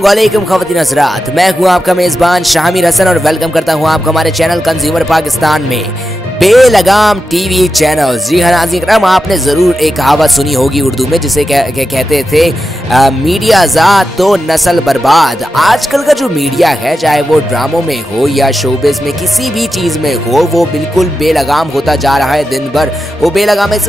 वालेकुम खवतिन हजरात मैं हूँ आपका मेज़बान शामिर हसन और वेलकम करता हूँ आपको हमारे चैनल कंज्यूमर पाकिस्तान में। बेलगाम टीवी चैनल। जी हाँ नाजिक आपने ज़रूर एक कहावत सुनी होगी उर्दू में जिसे कह, कह, कहते थे आ, मीडिया आज़ाद तो नस्ल बर्बाद। आजकल का जो मीडिया है चाहे वो ड्रामों में हो या शोबिस में किसी भी चीज़ में हो वो बिल्कुल बेलगाम होता जा रहा है दिन भर। वो बेलगाम इस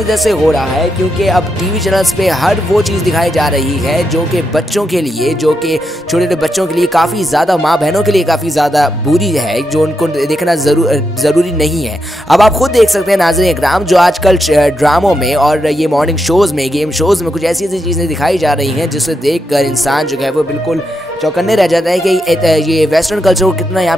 वजह से हो रहा है क्योंकि अब टीवी चैनल्स पे हर वो चीज़ दिखाई जा रही है जो कि बच्चों के लिए जो कि छोटे छोटे बच्चों के लिए काफ़ी ज़्यादा माँ बहनों के लिए काफ़ी ज़्यादा बुरी है जो उनको देखना ज़रूर ज़रूरी नहीं है। अब आप खुद देख सकते हैं नाजर इकराम, जो आजकल ड्रामों में और ये मॉर्निंग शोज़ में गेम शोज़ में कुछ ऐसी ऐसी चीज़ें दिखाई जा रही हैं, जिसे देख कर इंसान जो है वो बिल्कुल चौकन्ने रह जाता है कि ये वेस्टर्न कल्चर को कितना यहाँ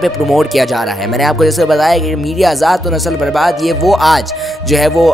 पे प्रमोट किया जा रहा है। मैंने आपको जैसे बताया कि मीडिया आज़ाद तो नस्ल बर्बाद, ये वो आज जो है वो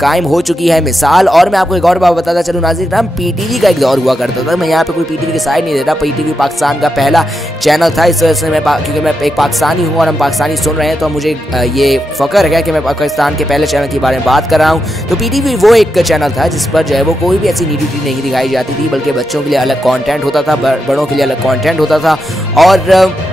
कायम हो चुकी है मिसाल। और मैं आपको एक और बात बताता चलूँ, नाजिर नाम पी टी वी का एक दौर हुआ करता था। मैं यहाँ पर कोई पी टी वी की साइड नहीं दे रहा। पीटीवी पाकिस्तान का पहला चैनल था। इस वजह से मैं क्योंकि मैं एक पाकिस्तानी हूँ और हम पाकिस्तानी सुन रहे हैं तो मुझे ये फ़ख्र है कि मैं पाकिस्तान के पहले चैनल के बारे में बात कर रहा हूँ। तो पी टी वी वो एक चैनल था जिस पर जो है वो कोई भी ऐसी नीडिटी नहीं दिखाई जाती थी, बल्कि बच्चों के लिए अलग कॉन्टेंट होता था बड़ों के लिए अलग कंटेंट होता था। और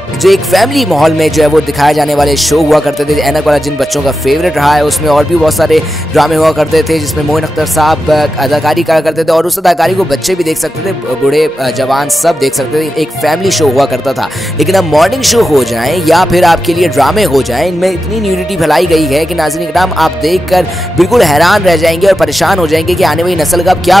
जो एक फैमिली माहौल में जो है वो दिखाए जाने वाले शो हुआ करते थे एनक वाला जिन बच्चों का फेवरेट रहा है, उसमें और भी बहुत सारे ड्रामे हुआ करते थे, जिसमें मोहन अख्तर साहब अदाकारी करा करते थे, और उस अदाकारी को बच्चे भी देख सकते थे, बूढ़े जवान सब देख सकते थे, एक फैमिली शो हुआ करता था। लेकिन अब मॉर्निंग शो हो जाए, या फिर आपके लिए ड्रामे हो जाए, इनमें इतनी न्यूनिटी फैलाई गई है कि नाजन इकराम, आप देख कर बिल्कुल हैरान रह जाएँगे और परेशान हो जाएँगे कि आने वाली नस्ल का अब क्या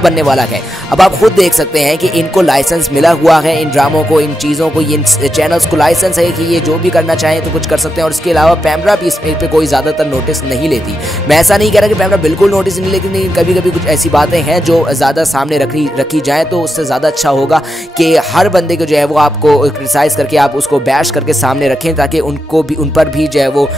बनने वाला है। अब आप खुद देख सकते हैं कि इनको लाइसेंस मिला हुआ है, इन ड्रामों को, इन चीज़ों को, इन चैनल्स को लाइसेंस है कि ये जो भी करना चाहें तो कुछ कर सकते हैं। और इसके अलावा पैमरा भी इस पर कोई ज़्यादातर नोटिस नहीं लेती। मैं ऐसा नहीं कह रहा कि पैमरा बिल्कुल नोटिस नहीं लेती, लेकिन कभी कभी कुछ ऐसी बातें हैं जो ज़्यादा सामने रखी रखी जाए तो उससे ज़्यादा अच्छा होगा कि हर बंदे को जो है वो आपको क्रिटिसाइज़ करके आप उसको बैश करके सामने रखें ताकि उनको भी, उन पर भी जो है वो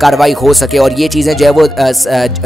कार्रवाई हो सके और ये चीज़ें जो है वो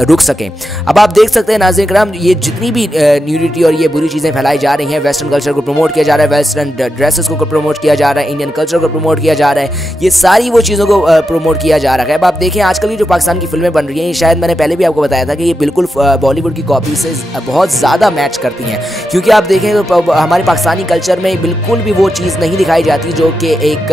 रुक सकें। अब आप देख सकते हैं नाजिन कराम ये जितनी भी न्यूडिटी और ये बुरी चीज़ें फैलाई जा रही हैं। वेस्टर्न कल्चर को प्रमोट किया जा रहा है। वेस्टर्न ड्रेसेस को प्रमोट किया जा रहा है। इंडियन कल्चर को प्रमोट किया जा रहा है। ये सारी वो चीज़ों को प्रमोट किया जा रहा है। अब आप देखें आजकल की जो पाकिस्तान की फ़िल्में बन रही हैं शायद मैंने पहले भी आपको बताया था कि ये बिल्कुल बॉलीवुड की कॉपी से बहुत ज़्यादा मैच करती हैं। क्योंकि आप देखें तो हमारे पाकिस्तानी कल्चर में बिल्कुल भी वो चीज़ नहीं दिखाई जाती जो कि एक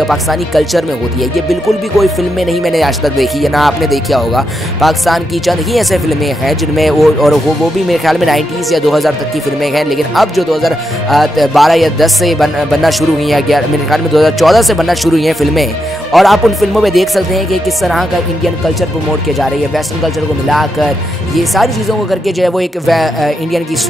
पाकिस्तानी कल्चर में होती है। ये बिल्कुल भी कोई फ़िल्में नहीं मैंने आज तक देखी है ना आपने देखा होगा। पाकिस्तान की चंद ही ऐसे फ़िल्में हैं जिनमें वो और वो, वो भी मेरे ख्याल में नाइन्टीज़ या दो हज़ार तक की फ़िल्में हैं लेकिन अब जो दो हज़ार बारह या दस से बन, बनना शुरू हुई हैं मेरे ख्याल में दो हज़ार चौदह से बनना शुरू हुई हैं फ़िल्में। और आप उन फ़िल्मों में देख सकते हैं कि किस तरह का इंडियन कल्चर प्रमोट किया जा रही है वेस्टर्न कल्चर को मिलाकर। ये सारी चीज़ों को करके जो है वो एक इंडियन की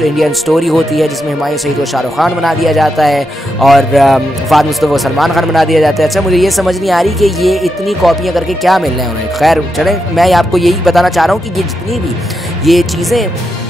इंडियन स्टोरी होती है जिसमें हमारे शहीद को शाहरुख खान बना दिया जाता है और फाद मुस्तफ़ा सलमान खान बना दिया जाता है। अच्छा मुझे ये समझ नहीं आ रही कि ये इतनी कॉपियाँ करके क्या मिल रहे हैं उन्हें। खैर चलें मैं आपको यही बताना चाह रहा हूँ कि ये जितनी भी ये चीज़ें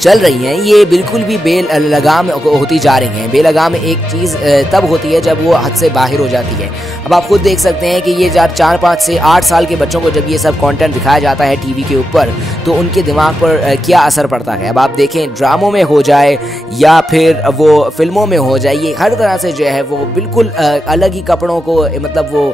चल रही हैं, ये बिल्कुल भी बेल लगाम होती जा रही हैं। बेलगाम एक चीज़ तब होती है जब वो हद से बाहर हो जाती है। अब आप खुद देख सकते हैं कि ये जब चार, पाँच से आठ साल के बच्चों को जब ये सब कंटेंट दिखाया जाता है टीवी के ऊपर तो उनके दिमाग पर क्या असर पड़ता है? अब आप देखें, ड्रामों में हो जाए या फिर वो फ़िल्मों में हो जाए, ये हर तरह से जो है वो बिल्कुल अलग ही कपड़ों को मतलब वो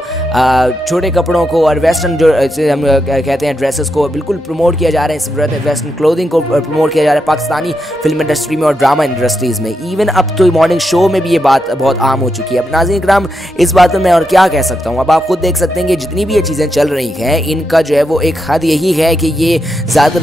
छोटे कपड़ों को और वेस्टर्न जो हम कहते हैं ड्रेसेस को बिल्कुल प्रमोट किया जा रहा है वेस्टर्न क्लोथिंग को प्रमोट किया जा रहा है। पाकिस्तानी फ़िल्म इंडस्ट्री में और ड्रामा इंडस्ट्रीज़ में। इवन अब तो मॉर्निंग शो में भी ये बात बहुत आम हो चुकी है। अब नाजिन इक्राम, इस बात में मैं और क्या कह सकता हूँ? अब आप खुद देख सकते हैं कि जितनी भी ये चीज़ें चल रही हैं, इनका जो है वो एक हद यही है कि ये ज़्यादा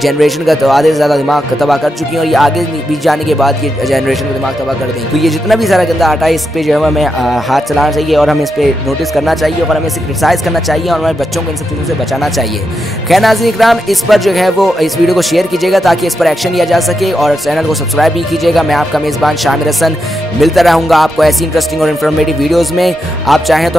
जनरेशन का तो आधे से ज़्यादा दिमाग तबाह कर चुकी हैं और ये आगे बीच जाने के बाद ये जनरेशन का दिमाग तबाह कर देंगे। तो ये जितना भी सारा गंदा आटा है, इस पर जो है हमें हाथ चलाना चाहिए और हमें इस पर नोटिस करना चाहिए और हमें इसे क्रिटिसाइज़ करना चाहिए और हमारे बच्चों को इन सब चीज़ों से बचाना चाहिए। खैर नाजिन इक्राम, इस पर जो है वो इस वीडियो को शेयर कीजिएगा ताकि इस पर एक्शन लिया जा सके और चैनल को सब्सक्राइब भी कीजिएगा। मैं आपका मेज़बान शामिर हसन मिलता रहूँगा आपको ऐसी इंटरेस्टिंग और इन्फॉर्मेटिव वीडियोज़ में। आप चाहें तो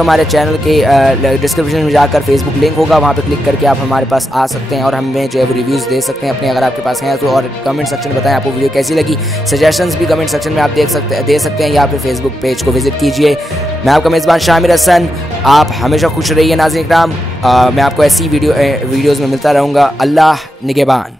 हमारे चैनल के डिस्क्रिप्शन में जाकर फेसबुक लिंक होगा। वहाँ पर क्लिक करके आप हमारे पास आ सकते हैं और हमें जो है वो रिव्यूज़ दे सकते हैं अपने अगर आपके पास हैं तो। और कमेंट सेक्शन में बताएँ, आपको वीडियो कैसी लगी? सजेशंस भी कमेंट सेक्शन में आप देख सकते, दे सकते हैं या फिर फेसबुक पेज को विज़िट कीजिए। मैं आपका मेज़बान शामिर हसन, आप हमेशा खुश रहिए नाजिन इकराम। मैं आपको ऐसी वीडियो वीडियोज़ में मिलता रहूँगा। अल्लाह निगेबान।